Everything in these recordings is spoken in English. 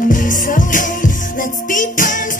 me, so hey, let's be friends.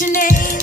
mention it.